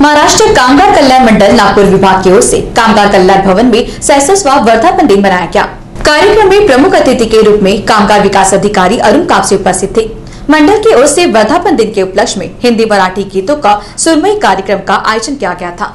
महाराष्ट्र कामगार कल्याण मंडल नागपुर विभाग की ओर से कामगार कल्याण भवन में सैसठवा वर्धापन दिन मनाया गया। कार्यक्रम में प्रमुख अतिथि के रूप में कामगार विकास अधिकारी अरुण कापसे उपस्थित थे। मंडल की ओर से वर्धापन दिन के उपलक्ष्य में हिंदी मराठी गीतों का सुरमई कार्यक्रम का आयोजन किया गया था।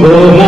कोणाचा गंगा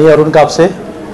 मी अरुण कापसे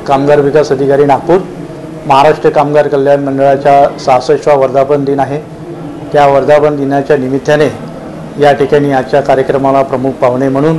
कामगार विकास अधिकारी नागपूर. महाराष्ट्र कामगार कल्याण मंडळाच्या सहासष्टवा वर्धापन दिन आहे. त्या वर्धापन दिनाच्या निमित्ताने या ठिकाणी आजच्या कार्यक्रमाला प्रमुख पाहुणे म्हणून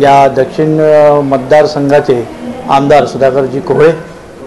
या दक्षिण मतदारसंघाचे आमदार सुधाकरजी कोहळे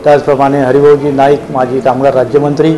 त्याचप्रमाणे हरिभाऊजी नाईक माजी कामगार राज्यमंत्री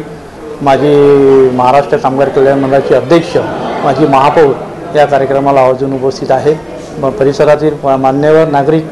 माजी महाराष्ट्र कामगार कल्याण मंडळाचे अध्यक्ष माजी महापौर या कार्यक्रमाला आवर्जून उपस्थित आहे. परिसरातील मान्यवर नागरिक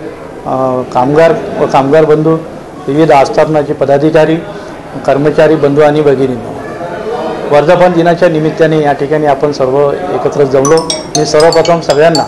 कामगार व कामगार बंधू विविध आस्थापनाचे पदाधिकारी कर्मचारी बंधू आणि भगिनी वर्धापन दिनाच्या निमित्ताने या ठिकाणी आपण सर्व एकत्र जमलो. मी सर्वप्रथम सगळ्यांना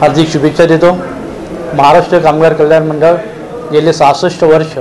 हार्दिक शुभेच्छा देतो. महाराष्ट्र कामगार कल्याण मंडळ गेले सहासष्ट वर्ष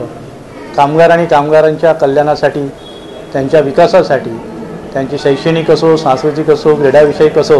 कामगार आणि कामगारांच्या कल्याणासाठी त्यांच्या विकासासाठी त्यांची शैक्षणिक असो सांस्कृतिक असो क्रीडाविषयक असो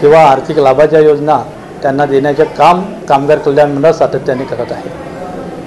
किंवा आर्थिक लाभाच्या योजना त्यांना देण्याचे काम कामगार कल्याण मंडळ सातत्याने करत आहे.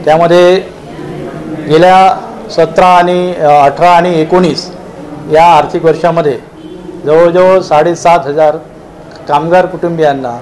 त्यामध्ये गेल्या सतरा आणि अठरा आणि एकोणीस या आर्थिक वर्षामध्ये जवळजवळ साडेसात हजार कामगार कुटुंबियांना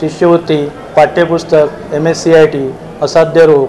शिष्यवृत्ती पाठ्यपुस्तक M S C I T असाध्य रोग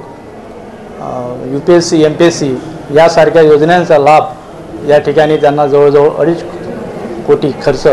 U P S C M P S C यासारख्या योजनांचा लाभ या ठिकाणी त्यांना जवळजवळ अडीच कोटी खर्च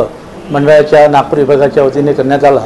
मंडळाच्या नागपूर विभागाच्या वतीने करण्यात आला.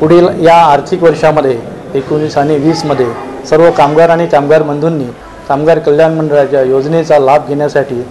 पुढील या आर्थिक वर्षामध्ये एकोणीस आणि वीसमध्ये सर्व कामगार आणि कामगार बंधूंनी कामगार कल्याण मंडळाच्या योजनेचा लाभ घेण्यासाठी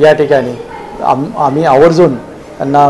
या ठिकाणी आम आम्ही आवर्जून त्यांना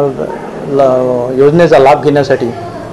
ल योजनेचा लाभ घेण्यासाठी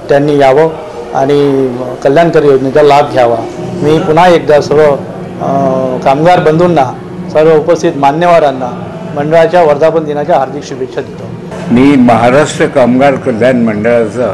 त्यांनी यावं आणि कल्याणकारी योजनेचा लाभ घ्यावा. मी पुन्हा एकदा सर्व कामगार बंधूंना सर्व उपस्थित मान्यवरांना मंडळाच्या वर्धापन दिनाच्या हार्दिक शुभेच्छा देतो. मी महाराष्ट्र कामगार कल्याण मंडळाचा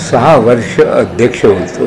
सहा वर्ष अध्यक्ष होतो.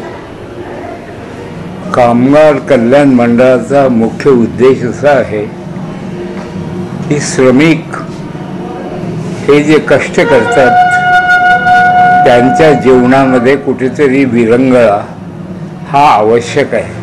कामगार कल्याण मंडळाचा मुख्य उद्देश असा आहे की श्रमिक हे जे कष्ट करतात त्यांच्या जीवनामध्ये कुठेतरी विरंगळा हा आवश्यक आहे.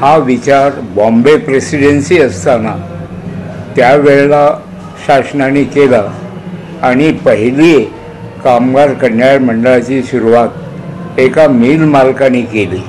हा विचार बॉम्बे प्रेसिडेन्सी असताना त्यावेळेला शासनाने केला आणि पहिली कामगार कल्याण मंडळाची सुरुवात एका मिल मालकाने केली.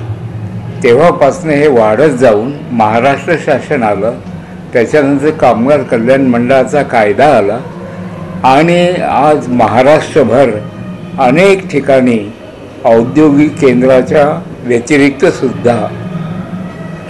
तेव्हापासून हे वाढत जाऊन महाराष्ट्र शासन आलं. त्याच्यानंतर कामगार कल्याण मंडळाचा कायदा आला आणि आज महाराष्ट्रभर अनेक ठिकाणी औद्योगिक केंद्राच्या व्यतिरिक्त सुद्धा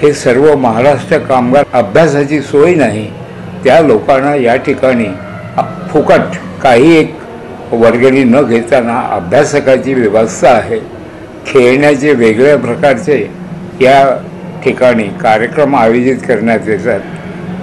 हे सर्व महाराष्ट्र कामगार अभ्यासाची सोय नाही. त्या लोकांना या ठिकाणी फुकट काही एक वर्गणी न घेताना अभ्यासकाची व्यवस्था आहे. खेळण्याचे वेगळ्या प्रकारचे या ठिकाणी कार्यक्रम आयोजित करण्यात येतात.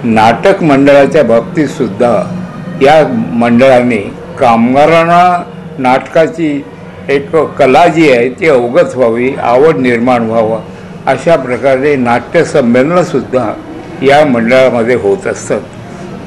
नाटक मंडळाच्या बाबतीतसुद्धा या मंडळाने कामगारांना नाटकाची एक कला जी आहे ती अवगत व्हावी आवड निर्माण व्हावं अशा प्रकारे नाट्यसंमेलनंसुद्धा या मंडळामध्ये होत असतात.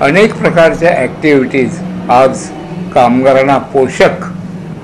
अनेक प्रकारच्या ॲक्टिव्हिटीज आज कामगारांना पोषक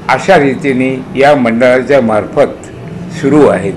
अशा रीतीने या मंडळाच्या मार्फत सुरू आहेत.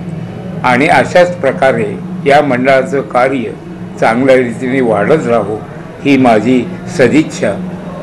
आणि अशाच प्रकारे या मंडळाचं कार्य चांगल्या रीतीने वाढत राहो ही माझी सदिच्छा.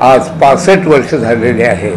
आज पासष्ट वर्ष झालेले आहे.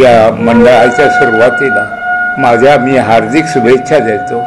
या मंडळाच्या सुरुवातीला माझ्या मी हार्दिक शुभेच्छा देतो.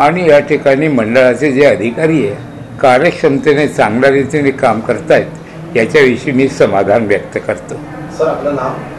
आणि या ठिकाणी मंडळाचे जे अधिकारी आहे कार्यक्षमतेने चांगल्या रीतीने काम करतायत याच्याविषयी मी समाधान व्यक्त करतो. Sara Granal.